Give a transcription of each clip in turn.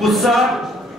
посад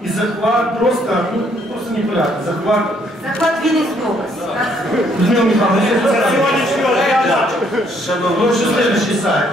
и захват просто, ну, просто непорядок. Захват. Захват Вінницької області. Людмила Михайловна, Шановні Лучше следующий сайт.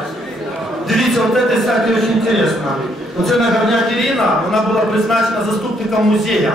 Дивіться, от цей сайт дуже інтересно. Оце Нагорняк Ірина, вона була призначена заступником музея.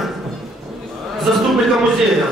Заступником музея.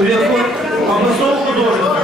Верхов- обласного художника.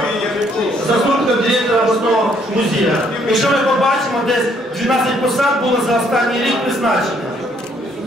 Заступником директора обласного музея. Якщо ми побачимо, десь 12 посад було за останній рік призначено.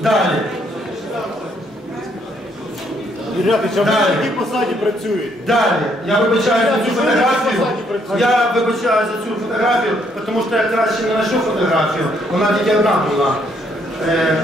Далі. Юрій а ви на якій посаді працюєте? Далі, я вибачаю за цю фотографію. Я вибачаю за цю фотографію, тому що я краще не знайшов фотографію. Вона тільки одна була. Е,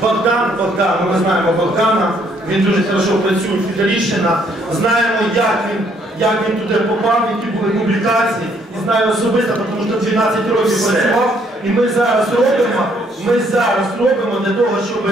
Богдан, Богдан, ми знаємо Богдана, він дуже хорошо працює в Федоріщина. Знаємо, як він, як він туди попав, які були публікації. І знаю особисто, тому що 12 років працював. І ми зараз робимо, ми зараз робимо для того, щоб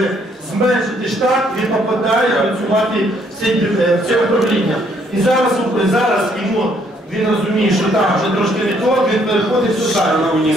зменшити штат, він попадає працювати в це, в це управління. І зараз, зараз йому він розуміє, що там вже трошки не то, він переходить сюди. Шановні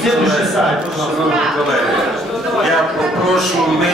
сайт. шановні колеги, я попрошу, ми,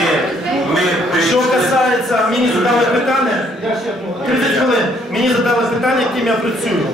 ми Що касається, мені задали питання, я ще одну, 30 хвилин, мені задали питання, яким я працюю.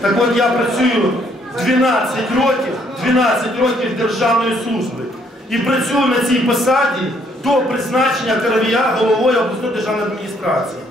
Так от я працюю 12 років, 12 років державної служби. І працюю на цій посаді до призначення Каравія головою обласної державної адміністрації.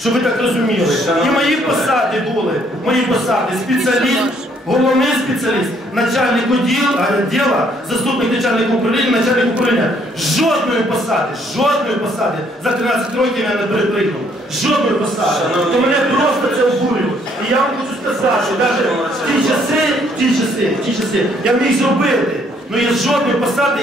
Щоб ви так розуміли. І мої посади були, мої посади спеціаліст, головний спеціаліст, начальник відділу, діла, заступник начальника управління, начальник управління. Жодної посади, жодної посади за 13 років я не перепригнув. Жодної посади. То мене просто це обурює. І я вам хочу сказати, що навіть в ті часи, в ті часи, в ті часи я міг зробити. Ну є жодної посади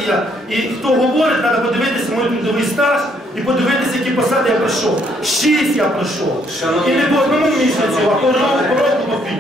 я. І хто говорить, треба подивитися мій трудовий стаж і подивитися, які посади я пройшов. Шість я пройшов. І не по одному місяцю, а по року, по року по пів.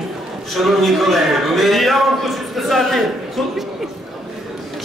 Шановні колеги, І я вам хочу сказати,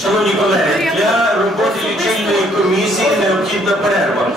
шановні колеги, для роботи лічильної комісії необхідна перерва.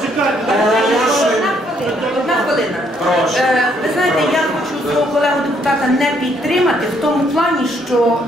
Оголошую. Одна хвилина. Одна хвилина. Прошу. Е, Ви знаєте, я хочу свого колегу депутата не підтримати в тому плані, що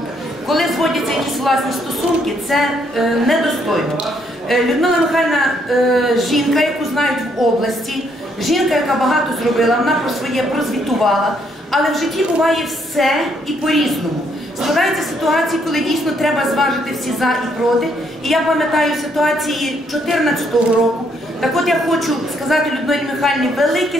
коли зводяться якісь власні стосунки, це е, недостойно. Е, Людмила Михайлівна е, жінка, яку знають в області, жінка, яка багато зробила, вона про своє прозвітувала, але в житті буває все і по-різному. Складаються ситуації, коли дійсно треба зважити всі за і проти. І я пам'ятаю ситуації 2014 року. Так от я хочу сказати Людмилі Михайлівні велике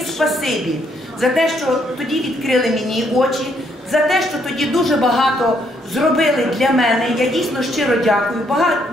спасибі за те, що тоді відкрили мені очі, за те, що тоді дуже багато зробили для мене. Я дійсно щиро дякую.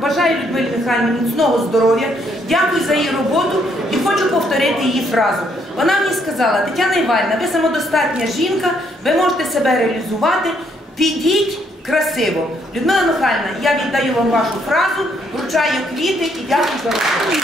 Бажаю Людмилі Михайлівні міцного здоров'я. Дякую за її роботу і хочу повторити її фразу. Вона мені сказала, Тетяна Іванівна, ви самодостатня жінка, ви можете себе реалізувати. Підіть красиво. Людмила Михайлівна, я віддаю вам вашу фразу, вручаю квіти і дякую за роботу.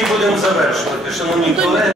І будемо завершувати, шановні колеги.